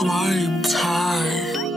I'm tired.